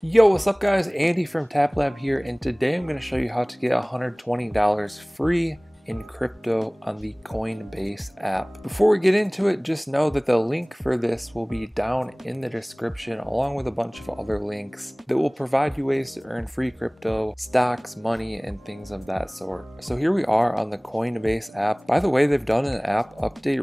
Yo, what's up guys? Andy from TapLab here and today I'm going to show you how to get $120 free in crypto on the Coinbase app. Before we get into it, just know that the link for this will be down in the description along with a bunch of other links that will provide you ways to earn free crypto, stocks, money, and things of that sort. So here we are on the Coinbase app. By the way, they've done an app update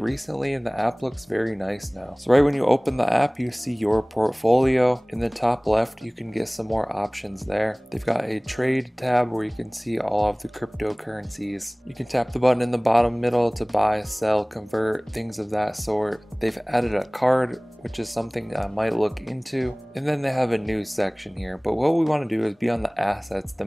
recently and the app looks very nice now. So right when you open the app, you see your portfolio. In the top left, you can get some more options there. They've got a trade tab where you can see all of the cryptocurrencies. You can tap the button in the bottom middle to buy, sell, convert, things of that sort. They've added a card, which is something I might look into. And then they have a news section here. But what we want to do is be on the assets, the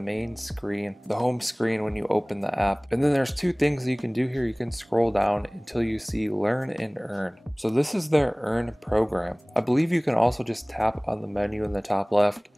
main screen, the home screen when you open the app. And then there's two things you can do here. You can scroll down until you see learn and earn. So this is their earn program. I believe you can also just tap on the menu in the top left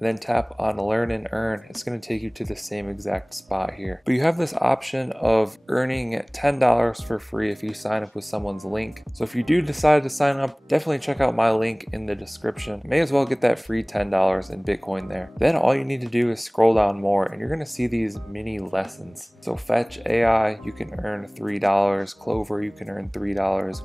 then tap on learn and earn. It's going to take you to the same exact spot here. But you have this option of earning $10 for free if you sign up with someone's link. So if you do decide to sign up, definitely check out my link in the description. May as well get that free $10 in Bitcoin there. Then all you need to do is scroll down more and you're going to see these mini lessons. So Fetch AI, you can earn $3. Clover, you can earn $3.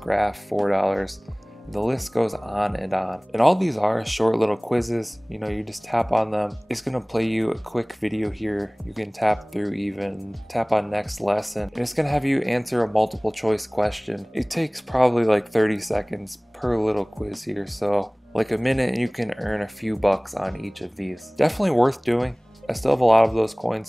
Graph, $4. The list goes on and on. And all these are short little quizzes. You know, you just tap on them. It's gonna play you a quick video here. You can tap through even, tap on next lesson. And it's gonna have you answer a multiple choice question. It takes probably like 30 seconds per little quiz here. So like a minute and you can earn a few bucks on each of these. Definitely worth doing. I still have a lot of those coins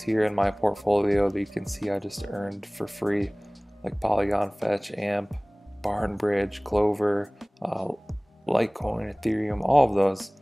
here in my portfolio that you can see I just earned for free, like Polygon Fetch, AMP, Barnbridge, Clover, uh, Litecoin, Ethereum, all of those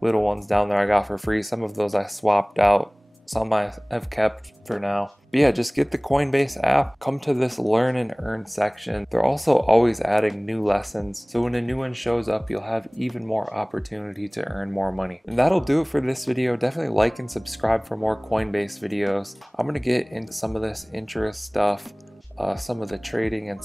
little ones down there I got for free. Some of those I swapped out, some I have kept for now. But yeah, just get the Coinbase app, come to this learn and earn section. They're also always adding new lessons. So when a new one shows up, you'll have even more opportunity to earn more money. And that'll do it for this video. Definitely like and subscribe for more Coinbase videos. I'm gonna get into some of this interest stuff, uh, some of the trading and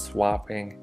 swapping,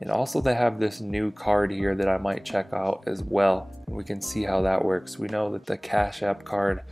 and also they have this new card here that I might check out as well. And we can see how that works. We know that the Cash App card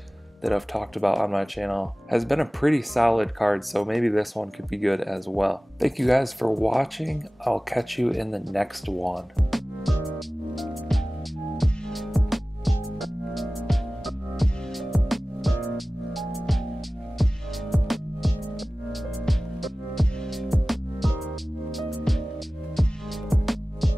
that I've talked about on my channel has been a pretty solid card, so maybe this one could be good as well. Thank you guys for watching. I'll catch you in the next one.